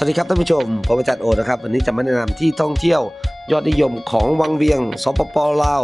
สวัสดีครับท่านผู้ชมผมอาจารย์โอนะครับวันนี้จะมาแนะนำที่ท่องเที่ยวยอดนิยมของวังเวียงสปปลาว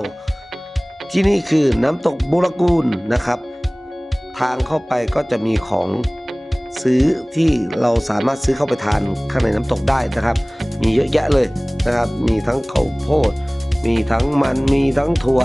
ที่นี่คือน้ำตกบุรกูลนะครับ ทางเข้าไปก็จะมีของซื้อที่เราสามารถซื้อเข้าไปทานข้างในน้ำตกได้นะครับ มีเยอะแยะเลยนะครับ มีทั้งข้าวโพด มีทั้งมันมีทั้งถั่ว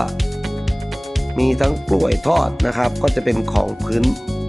มีทั้งกล้วยทอดนะครับ ก็จะเป็นของพื้น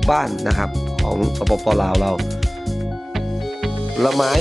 บ้านนะครับของสปปลาวเรา ผลไม้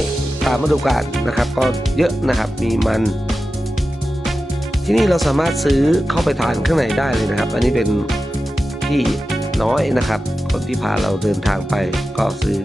ตามฤดูกาลนะครับ ก็เยอะนะครับมีมัน ที่นี่เราสามารถซื้อเข้าไปทานข้างในได้เลยนะครับ อันนี้เป็นที่น้อยนะครับ คนที่พาเราเดินทางไปก็ซื้อ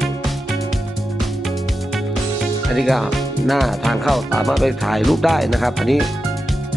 อันนี้ก็หน้าทางเข้าสามารถไปถ่ายรูปได้นะครับ อันนี้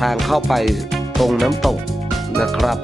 ทางเข้าไปตรงน้ำตกนะครับ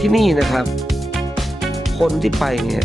ที่นี่นะครับ คนที่ไปเนี่ย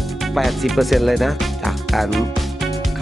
80%เลยนะ จากการ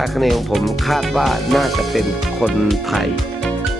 าดคะเนของผมคาดว่าน่าจะเป็นคนไทย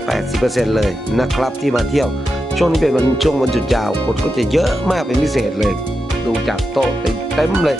80%เลยนะครับที่มาเที่ยว ช่วงนี้เป็นวันช่วงวันหยุดยาวคนก็จะเยอะมากเป็นพิเศษเลย ดูจากโต๊ะเต็มเลย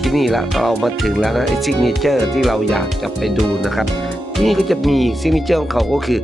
ที่นี่ละเรามาถึงแล้วนะไอซิกเนเจอร์ที่เราอยากจะไปดูนะครับ ที่นี่ก็จะมีซิกเนเจอร์ของเขาก็คือ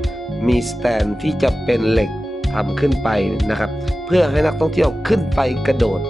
มีสแตนที่จะเป็นเหล็กทำขึ้นไปนะครับ เพื่อให้นักท่องเที่ยวขึ้นไปกระโดด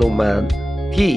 ลงมาที่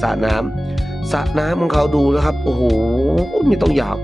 สระน้ำ สระน้ำของเขาดูนะครับ โอ้โหไม่ต้องอยาก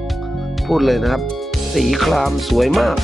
พูดเลยนะครับ สีครามสวยมาก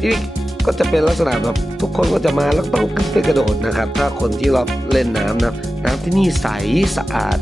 ที่นี่ก็จะเป็นลักษณะแบบทุกคนก็จะมาแล้วต้องขึ้นไปกระโดดนะครับ ถ้าคนที่เราเล่นน้ำนะน้ำที่นี่ใสสะอาด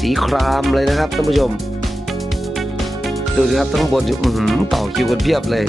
สีครามเลยนะครับท่านผู้ชม ดูสิครับทั้งบนอยู่หือต่อคิวกันเพียบเลย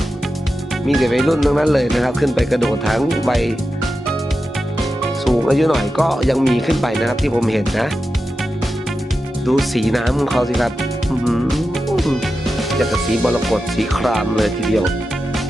มีแต่วัยรุ่นทั้งนั้นเลยนะครับ ขึ้นไปกระโดดทั้งใบ สูงอายุหน่อยก็ยังมีขึ้นไปนะครับที่ผมเห็นนะ ดูสีน้ำของเขาสิครับอื้อหืออยากกับสีบรกตสีครามเลยทีเดียว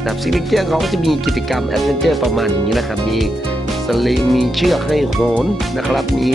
นะครับซิกเนเจอร์เขาก็จะมีกิจกรรมแอดเวนเจอร์ประมาณอย่างนี้นะครับ มีสลิงมีเชือกให้โหนนะครับ มี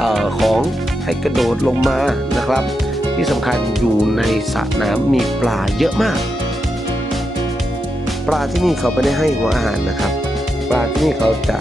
ออของให้กระโดดลงมานะครับ ที่สำคัญอยู่ในสระน้ำมีปลาเยอะมาก ปลาที่นี่เขาไม่ได้ให้หัวอาหารนะครับ ปลาที่นี่เขาจะ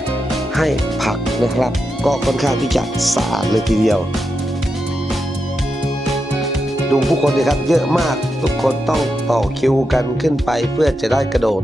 ให้ผักนะครับ ก็ค่อนข้างที่จะสะอาดเลยทีเดียว ดูผู้คนเลยครับเยอะมากทุกคนต้องต่อคิวกันขึ้นไปเพื่อจะได้กระโดด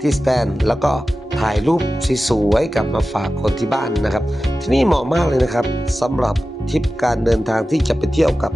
ที่สแตนแล้วก็ถ่ายรูปสวยๆกลับมาฝากคนที่บ้านนะครับ ที่นี่เหมาะมากเลยนะครับสำหรับทริปการเดินทางที่จะไปเที่ยวกับ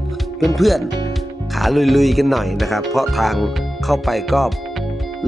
เพื่อนๆขาลุยๆกันหน่อยนะครับ เพราะทางเข้าไปก็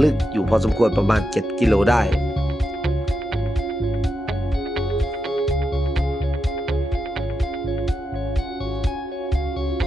ลึกอยู่พอสมควรประมาณ 7 กิโลได้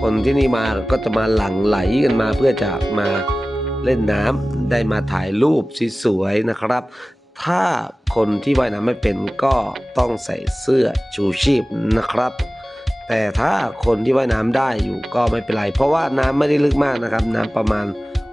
คนที่นี่มาก็จะมาหลั่งไหลกันมาเพื่อจะมาเล่นน้ำได้มาถ่ายรูปสวยๆนะครับ ถ้าคนที่ว่ายน้ำไม่เป็นก็ต้องใส่เสื้อชูชีพนะครับ แต่ถ้าคนที่ว่ายน้ำได้อยู่ก็ไม่เป็นไร เพราะว่าน้ำไม่ได้ลึกมากนะครับ น้ำประมาณ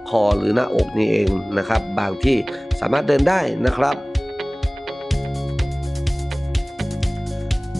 คอหรือหน้าอกนี่เองนะครับ บางที่สามารถเดินได้นะครับ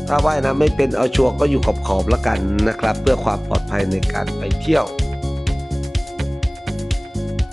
ถ้าว่ายน้ำไม่เป็นเอาชัวร์ก็อยู่ขอบขอบแล้วกันนะครับ เพื่อความปลอดภัยในการไปเที่ยว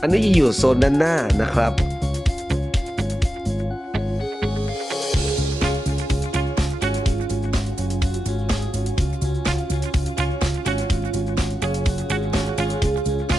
อันนี้จะอยู่โซนด้านหน้านะครับ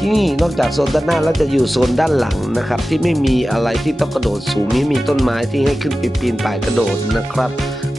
ที่นี่นอกจากโซนด้านหน้าแล้วจะอยู่โซนด้านหลังนะครับ ที่ไม่มีอะไรที่ต้องกระโดดสูงไม่มีต้นไม้ที่ให้ขึ้นไปปีนป่ายกระโดดนะครับ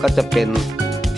ก็จะเป็น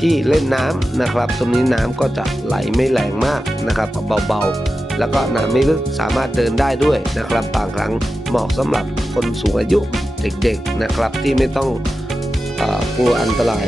ที่เล่นน้ำนะครับ ตรงนี้น้ำก็จะไหลไม่แรงมากนะครับเบาๆ แล้วก็น้ำไม่ลึกสามารถเดินได้ด้วยนะครับบางครั้งเหมาะสำหรับคนสูงอายุเด็กๆนะครับที่ไม่ต้องกลัวอันตราย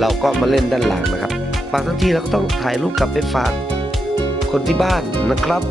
เราก็มาเล่นด้านหลังนะครับบางทั้งที่เราก็ต้องถ่ายรูปกลับไปฝากคนที่บ้านนะครับ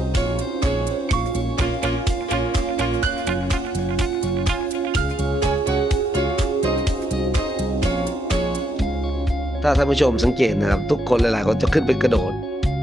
ถ้าท่านผู้ชมสังเกตนะครับ ทุกคนหลายๆคนจะขึ้นไปกระโดด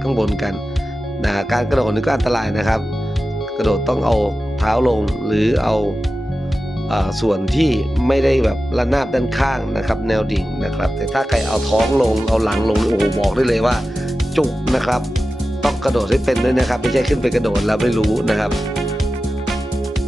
ข้างบนกันนะการกระโดดนี่ก็อันตรายนะครับ กระโดดต้องเอาเท้าลงหรือเอาส่วนที่ไม่ได้แบบระนาบด้านข้างนะครับ แนวดิ่งนะครับ แต่ถ้าใครเอาท้องลงเอาหลังลงโอ้โหบอกได้เลยว่าจุกนะครับ ต้องกระโดดให้เป็นด้วยนะครับ ไม่ใช่ขึ้นไปกระโดดแล้วไม่รู้นะครับ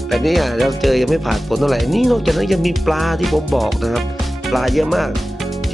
แต่นี่เราเจอยังไม่ผ่านผลเท่าไหร่นี่นอกจากนั้นยังมีปลาที่ผมบอกนะครับ ปลาเยอะมาก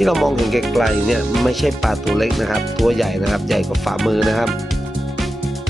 ที่เรามองเห็นไกลๆเนี่ยไม่ใช่ปลาตัวเล็กนะครับ ตัวใหญ่นะครับ ใหญ่กว่าฝ่ามือนะครับ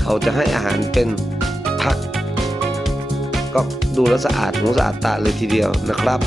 เขาจะให้อาหารเป็นผัก ก็ดูแลสะอาดหูสะอาดตาเลยทีเดียวนะครับ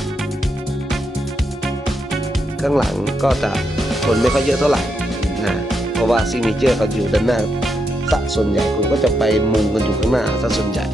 ข้างหลังก็จะคนไม่ค่อยเยอะเท่าไหร่นะเพราะว่าซิงเกิลเขาอยู่ด้านหน้าซะส่วนใหญ่คนก็จะไปมุงกันอยู่ข้างหน้าซะส่วนใหญ่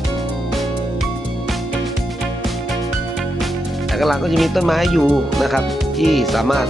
แต่ข้างหลังก็จะมีต้นไม้อยู่นะครับ ที่สามารถ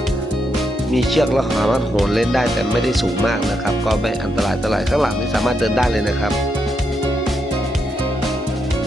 มีเชือกแล้วสามารถโหนเล่นได้แต่ไม่ได้สูงมากนะครับ ก็ไม่อันตรายเท่าไหร่ข้างหลังนี่สามารถเดินได้เลยนะครับ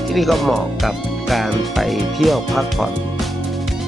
ที่นี่ก็เหมาะกับการไปเที่ยวพักผ่อน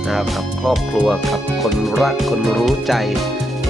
นะครับกับครอบครัวกับคนรักคนรู้ใจ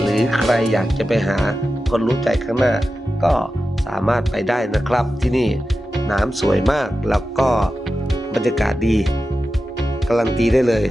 หรือใครอยากจะไปหาคนรู้ใจข้างหน้า ก็สามารถไปได้นะครับ ที่นี่น้ำสวยมากแล้วก็บรรยากาศดีการันตีได้เลย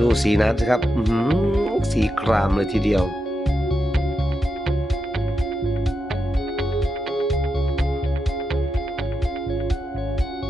ดูสีน้ำสิครับอื้อหือสีครามเลยทีเดียว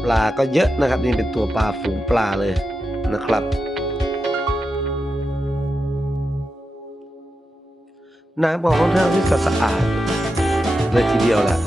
ปลาก็เยอะนะครับ นี่เป็นตัวปลาฝูงปลาเลยนะครับ น้ำก็ค่อนข้างที่จะสะอาดเลยทีเดียวแหละ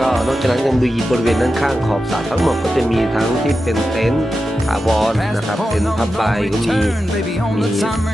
ก็นอกจากนั้นยังมีบริเวณด้านข้างขอบสระทั้งหมดก็จะมีทั้งที่เป็นเต็นท์ถาวรนะครับเต็นท์ผ้าใบก็มีมี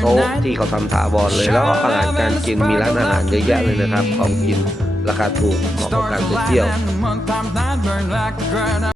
โต๊ะที่เขาทำถาวรเลยแล้วก็อาหารการกินมีร้านอาหารเยอะแยะเลยนะครับของกินราคาถูกเหมาะกับการไปเที่ยว